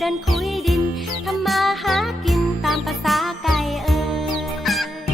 ดินคุยดินทำมาหากินตามภาษาไก่เอ่ย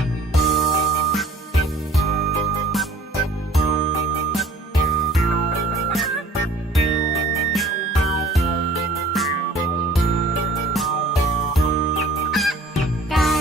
ไก่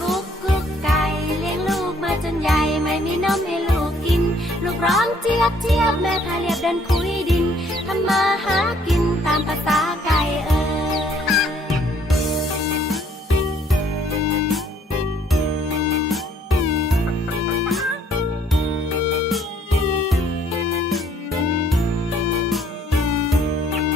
กุ๊กกุ๊กไก่เลี้ยงลูกมาจนใหญ่ไม่มีนมให้ลูกกิน ลูกร้องเจี๊ยบเจี๊ยบแม่พาเรียบเดินคุยดินทำมาหากินตามภาษาไก่เอ่ย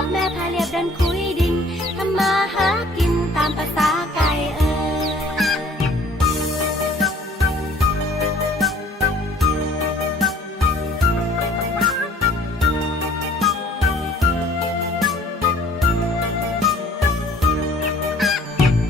จี๊ยบเจี๊ยบแม่พาเรียบเดินคุยดินทำมาหากินตามภาษาไก่เอ่ย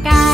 ไก่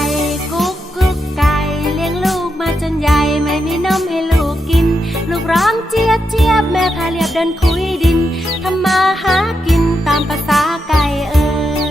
กุ๊กกุ๊กไก่เลี้ยงลูกมาจนใหญ่ไม่มีนมให้ลูกกิน ลูกร้องเจี๊ยบเจี๊ยบแม่พาเรียบเดินคุยดินทำมาหากินามภาษาไก่เอ่ย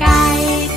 ไก่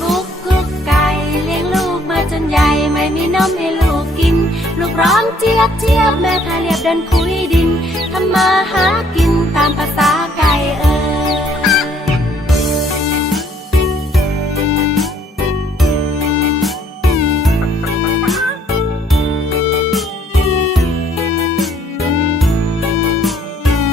กุ๊กกุ๊กไก่เลี้ยงลูกมาจนใหญ่ไม่มีนมให้ลูกกิน ลูกร้องเจี๊ยบเจี๊ยบแม่พาเรียบเดินคุยดินทำมาหากินตามภาษาไก่เอ่ย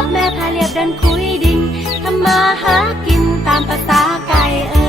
จี๊ยบเจี๊ยบแม่พาเรียบเดินคุยดินทำมาหากินตามภาษาไก่เอ่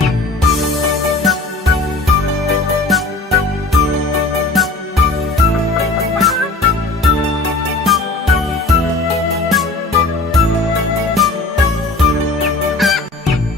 ย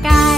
ไก่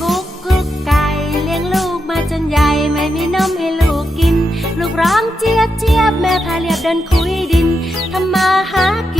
กุ๊กกุ๊กไก่เลี้ยงลูกมาจนใหญ่ไม่มีนมให้ลูกกิน ลูกร้องเจี๊ยบเจี๊ยบแม่พาเรียบเดินคุยดินทำมาหากิน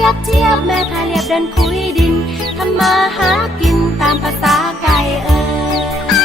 รียบเจียบแม่พาเรียบเดินคุยดินทำมาหากินตามภาษาไก่เอ่ย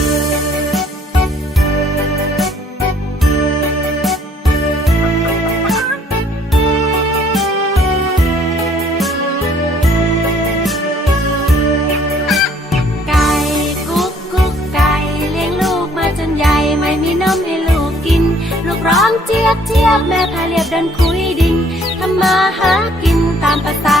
แม่พาเรียบเดินคุยดิงทำมาหากินตามภาษา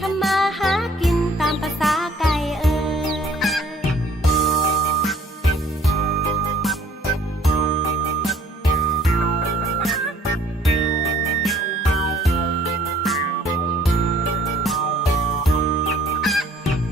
ทำมาหากินตามภาไก่เอ่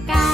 ไก่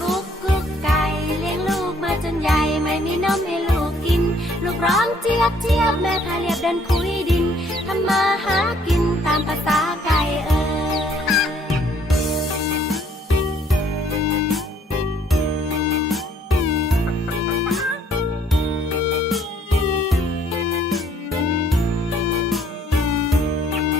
กุ๊กกุ๊กไก่เลี้ยงลูกมาจนใหญ่ไม่มีนมให้ลูกกิน ลูกร้องเจี๊ยบเจี๊ยบแม่พาเรียบเดินคุยดินทำมาหากินตามภาษาไก่เอ่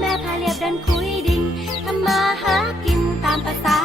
แม่พาเรียบเดินคุยดินทำมาหากินตามภาษา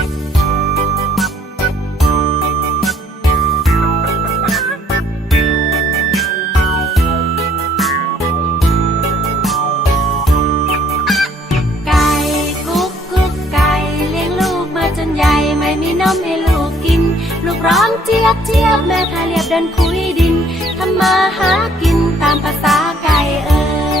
มให้ลูกกิน ลูกร้องเจี๊ยบเจี๊ยบแม่พาเรียบเดินคุยดินทำมาหากินตามภาษาไก่เอ่ย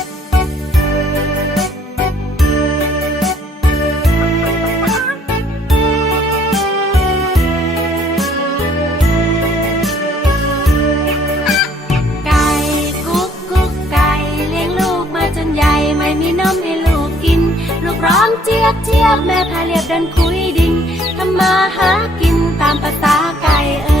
เดินคุยดินทำมาหากินตามภาษาไก่เอ่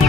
ย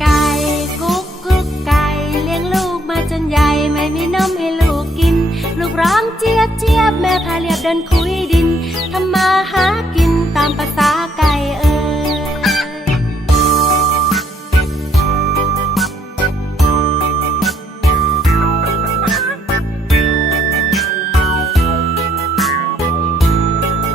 ไก่กุ๊กกุ๊กไก่เลี้ยงลูกมาจนใหญ่ไม่มีนมให้ลูกกิน ลูกร้องเจี๊ยบเจี๊ยบแม่พาเรียบเดินคุยดินทำมาหากินามภาษาไก่เอ่ย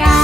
ไก่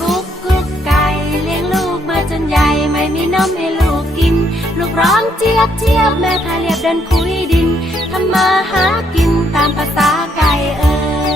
กุ๊กกุ๊กไก่เลี้ยงลูกมาจนใหญ่ไม่มีนมให้ลูกกิน ลูกร้องเจี๊ยบเจี๊ยบแม่พาเรียบเดินคุยดินทำมาหากินตามภาษาไก่เอ่ย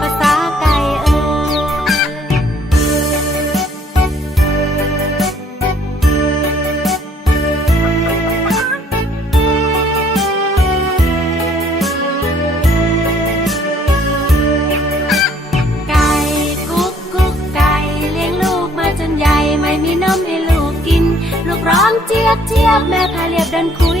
ลูกกิน ลูกร้องเจี๊ยบเจี๊ยบแม่พาเรียบเดินคุยดินทำมาหา